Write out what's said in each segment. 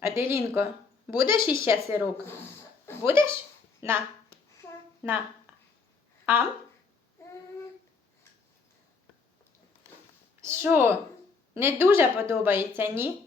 Аделінко, будеш іще сирок? Будеш? На. На. Ам? Що? Не дуже подобається, ні?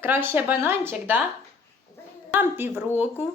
Краще бананчик, да? Нам півроку.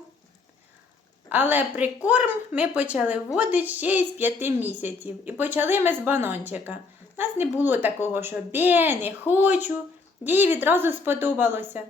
Але прикорм ми почали вводити ще із п'яти місяців. І почали ми з бананчика. У нас не було такого, що бє, не хочу. Їй відразу сподобалося.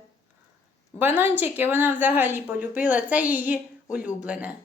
Бананчики вона взагалі полюбила, це її улюблене.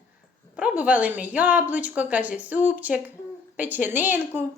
Пробували ми яблучко, каже, супчик, печенинку.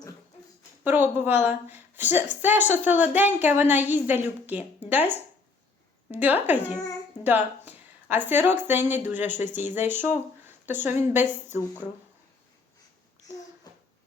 Пробувала. Все, що солоденьке, вона їсть залюбки. Дасть? Да, Казі? Да. А сирок цей не дуже щось їй зайшов, то що він без цукру.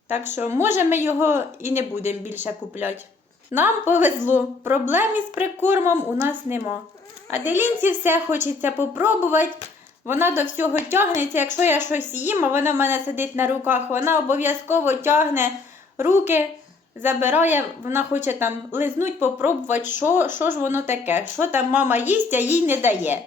Так що, може, ми його і не будемо більше купляти. Нам повезло, проблем із прикормом у нас нема. А Делінці все хочеться попробувати. Вона до всього тягнеться. Якщо я щось їм, а вона в мене сидить на руках, вона обов'язково тягне руки, забирає, вона хоче там лизнуть, попробувати, що, що ж воно таке, що там мама їсть, а їй не дає.